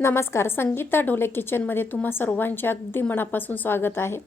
नमस्कार संगीता ढोले किचनमध्ये तुम्हा सर्वांचे अगदी मनापासून स्वागत आहे.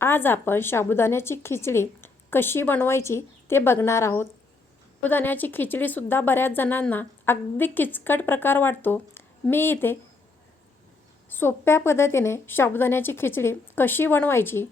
आज आपण साबुदाण्याची खिचडी कशी बनवायची ते बघणार आहोत. साबुदाण्याची खिचडीसुद्धा बऱ्याच जणांना अगदी किचकट प्रकार वाटतो. मी इथे सोप्या पद्धतीने साबुदाण्याची खिचडी कशी बनवायची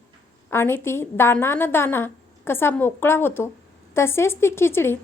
आणि ती दाना न दाना कसा मोकळा होतो तसेच ती खिचडी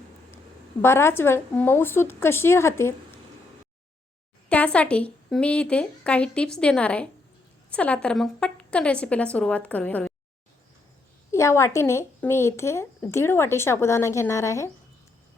बराच वेळ मऊसूद कशी राहते त्यासाठी मी इथे काही टिप्स देणार आहे. चला तर मग पटकन रेसिपीला सुरुवात करूया. या वाटीने मी इथे दीड वाटी साबुदाणा घेणार आहे.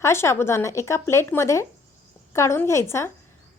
हा साबुदाणा एका प्लेटमध्ये काढून घ्यायचा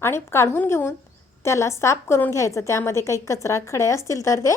आणि काढून घेऊन त्याला साफ करून घ्यायचं. त्यामध्ये काही कचरा खडे असतील तर ते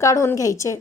काढून घ्यायचे.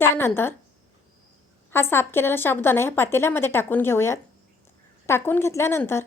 त्यानंतर हा साफ केलेला साबुदाणा ह्या पातेल्यामध्ये टाकून घेऊयात. टाकून घेतल्यानंतर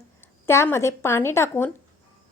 त्यामध्ये पाणी टाकून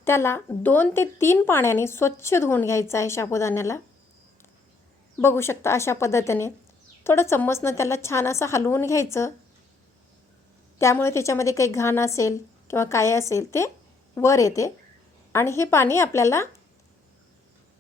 त्याला दोन ते तीन पाण्याने स्वच्छ धुवून घ्यायचं आहे साबुदाण्याला बघू शकता अशा पद्धतीने थोडं चम्मचनं त्याला छान असं हलवून घ्यायचं. त्यामुळे त्याच्यामध्ये काही घाण असेल किंवा काय असेल ते वर येते आणि हे पाणी आपल्याला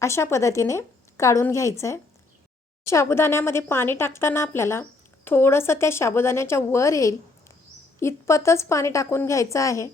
अशा पद्धतीने काढून घ्यायचं आहे साबुदाण्यामध्ये पाणी टाकताना आपल्याला थोडंसं त्या साबुदाण्याच्या वर येईल इतपतच पाणी टाकून घ्यायचं आहे.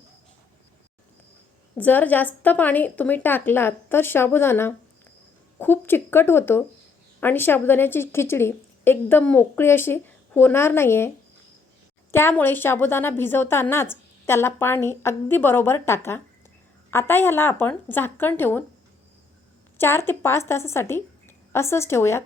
जर जास्त पाणी तुम्ही टाकलात तर साबुदाणा खूप चिकट होतो आणि साबुदाण्याची खिचडी एकदम मोकळी अशी होणार नाही आहे त्यामुळे साबुदाणा भिजवतानाच त्याला पाणी अगदी बरोबर टाका. आता ह्याला आपण झाकण ठेवून चार ते पाच तासासाठी असंच ठेवूयात.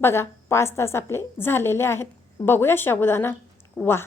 बघा पाच तास आपले झालेले आहेत. बघूया साबुदाणा. वाह!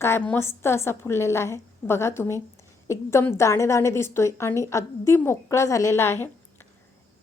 काय मस्त असा फुललेला आहे. बघा तुम्ही. एकदम दाणे दाणे दिसतो आहे आणि अगदी मोकळा झालेला आहे.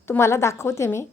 तुम्हाला दाखवते मी.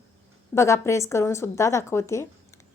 बघा प्रेस करून सुद्धा दाखवते.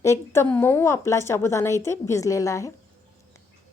एकदम मऊ आपला साबुदाणा इथे भिजलेला आहे.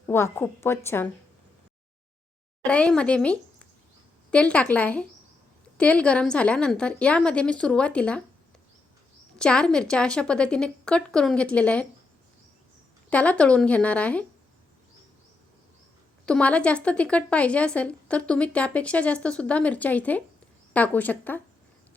वा खूपच छान. कढईमध्ये मी तेल टाकलं आहे. तेल गरम झाल्यानंतर यामध्ये मी सुरुवातीला चार मिरच्या अशा पद्धतीने कट करून घेतलेल्या आहेत. त्याला तळून घेणार आहे. तुम्हाला जास्त तिखट पाहिजे असेल तर तुम्ही त्यापेक्षा जास्तसुद्धा मिरच्या इथे टाकू शकता.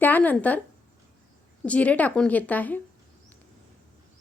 त्यानंतर जिरे टाकून घेत आहे.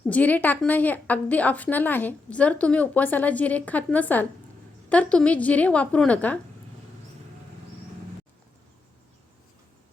जिरे टाकणं हे अगदी ऑप्शनल आहे. जर तुम्ही उपवासाला जिरे खात नसाल तर तुम्ही जिरे वापरू नका.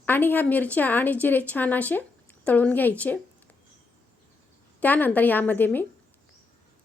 आणि ह्या मिरच्या आणि जिरे छान असे तळून घ्यायचे. त्यानंतर यामध्ये मी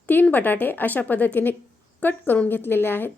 तीन बटाटे अशा पद्धतीने कट करून घेतलेले आहेत.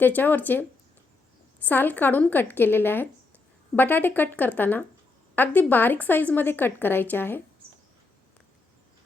त्याच्यावरचे साल काढून कट केलेले आहेत. बटाटे कट करताना अगदी बारीक साईजमध्ये कट करायचे आहे.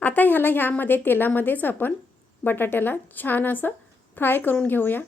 आता ह्याला ह्यामध्ये तेलामध्येच आपण बटाट्याला छान असं फ्राय करून घेऊया.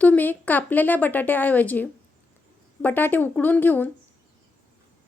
तुम्ही कापलेल्या बटाट्याऐवजी बटाटे उकडून घेऊन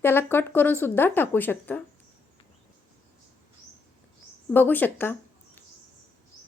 त्याला कट करूनसुद्धा टाकू शकता. बघू शकता.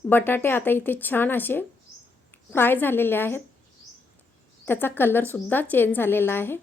बटाटे आता इथे छान असे फ्राय झालेले आहेत. त्याचा कलरसुद्धा चेंज झालेला आहे.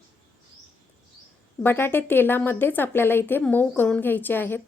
बटाटे तेलामध्येच आपल्याला इथे मऊ करून घ्यायचे आहेत.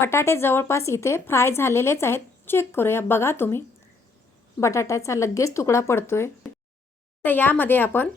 बटाटे जवळपास इथे फ्राय झालेलेच आहेत. चेक करूया. बघा तुम्ही. बटाट्याचा लगेच तुकडा पडतोय. तर यामध्ये आपण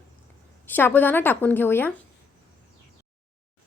साबुदाणा टाकून घेऊया.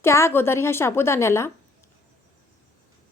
त्या अगोदर ह्या साबुदाण्याला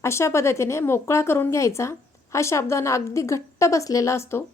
अशा पद्धतीने मोकळा करून घ्यायचा. हा साबुदाणा अगदी घट्ट बसलेला असतो.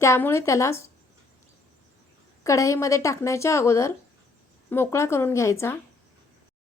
त्यामुळे त्याला कढईमध्ये टाकण्याच्या अगोदर मोकळा करून घ्यायचा.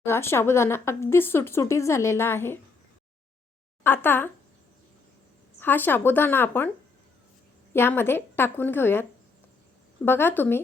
बघा साबुदाणा अगदी सुटसुटीत झालेला आहे. आता हा साबुदाणा आपण यामध्ये टाकून घेऊयात. बघा तुम्ही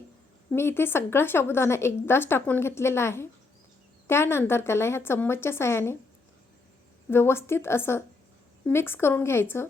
मी इथे सगळा साबुदाणा एकदाच टाकून घेतलेला आहे. त्यानंतर त्याला ह्या चम्मचच्या सहाय्याने व्यवस्थित असं मिक्स करून घ्यायचं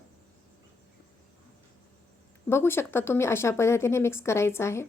बघू शकता तुम्ही अशा पद्धतीने मिक्स करायचं आहे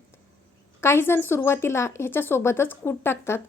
काही जण सुरुवातीला ह्याच्यासोबतच कूट टाकतात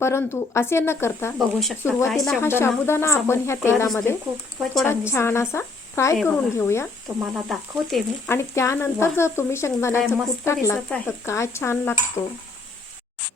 परंतु असे न करता बघू शकता सुरुवातीला हा साबुदाणा असा आपण ह्या तेलामध्ये थोडा छान. असा फ्राय करून. घेऊया तुम्हाला दाखवते मी आणि त्यानंतर. जर तुम्ही शेंगदाण्याचं कूट आहे. तर काय छान लागतो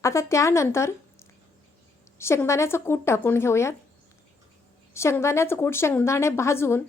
आता त्यानंतर शेंगदाण्याचं कूट टाकून घेऊयात शेंगदाण्याचं कूट शेंगदाणे भाजून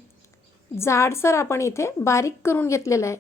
जाडसर आपण इथे बारीक करून घेतलेलं आहे.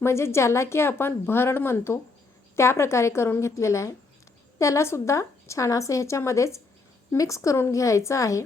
म्हणजे ज्याला की आपण भरड म्हणतो त्या प्रकारे करून घेतलेलं आहे. त्यालासुद्धा छान असं ह्याच्यामध्येच मिक्स करून घ्यायचं आहे.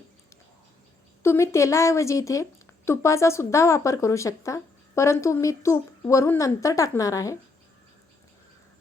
तुम्ही तेलाऐवजी इथे तुपाचा सुद्धा वापर करू शकता परंतु मी तूप वरून नंतर टाकणार आहे.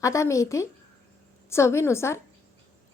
आता मी इथे चवीनुसार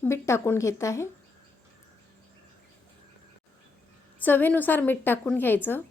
मीठ टाकून घेत आहे. चवीनुसार मीठ टाकून घ्यायचं.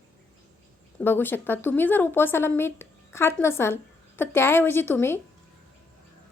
बघू शकता तुम्ही जर उपवासाला मीठ खात नसाल तर त्याऐवजी तुम्ही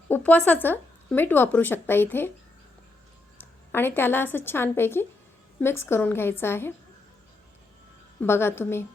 उपवासाचं मीठ वापरू शकता इथे. आणि त्याला असं छानपैकी मिक्स करून घ्यायचं आहे. बघा तुम्ही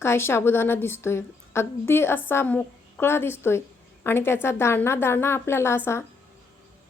काय साबुदाणा आहे अगदी असा मोकळा दिसतो आहे आणि त्याचा दाणा दाणा आपल्याला असा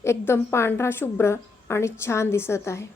एकदम पांढरा शुभ्र आणि छान दिसत आहे.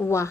वा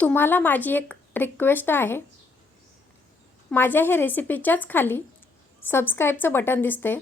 तुम्हाला माझी एक रिक्वेस्ट आहे. माझ्या हे रेसिपीच्याच खाली सबस्क्राईबचं बटन दिसते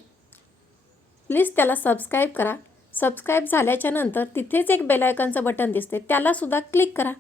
प्लीज त्याला सबस्क्राईब करा. सबस्क्राईब झाल्याच्यानंतर तिथेच एक बेलायकनचं बटन दिसते त्यालासुद्धा क्लिक करा.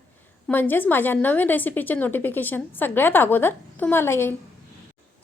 म्हणजेच माझ्या नवीन रेसिपीचे नोटिफिकेशन सगळ्यात अगोदर तुम्हाला येईल.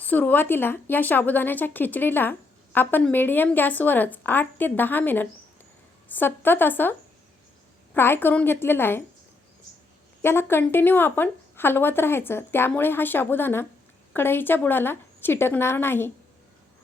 सुरुवातीला या साबुदाण्याच्या खिचडीला आपण मिडियम गॅसवरच आठ ते दहा मिनिट सतत असं फ्राय करून घेतलेलं आहे. याला कंटिन्यू आपण हलवत राहायचं. त्यामुळे हा साबुदाणा कढईच्या बुडाला चिटकणार नाही.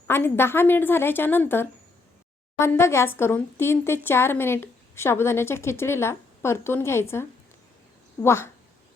आणि दहा मिनिट झाल्याच्यानंतर मंद गॅस करून तीन ते चार मिनिट साबुदाण्याच्या खिचडीला परतून घ्यायचं. वाह!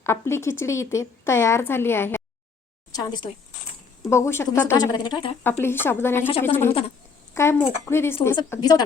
आपली खिचडी इथे तयार झाली आहे. छान दिसतोय. बघू शकता. आपली ही साबुदाण्याची खिचडी काय मोकळी दिसते.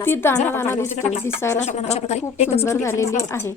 ती दाणा दिसते. दिसायला खूप सुंदर झालेली. आहे.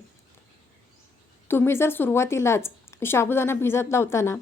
तुम्ही जर सुरुवातीलाच साबुदाणा भिजत लावताना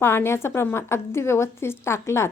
पाण्याचं प्रमाण अगदी व्यवस्थित टाकलात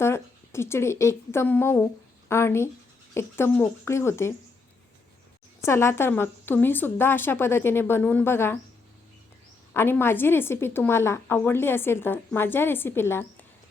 तर खिचडी एकदम मऊ आणि एकदम मोकळी होते. चला तर मग तुम्हीसुद्धा अशा पद्धतीने बनवून बघा. आणि माझी रेसिपी तुम्हाला आवडली असेल तर माझ्या रेसिपीला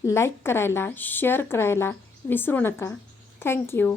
लाईक करायला शेअर करायला विसरू नका. थँक्यू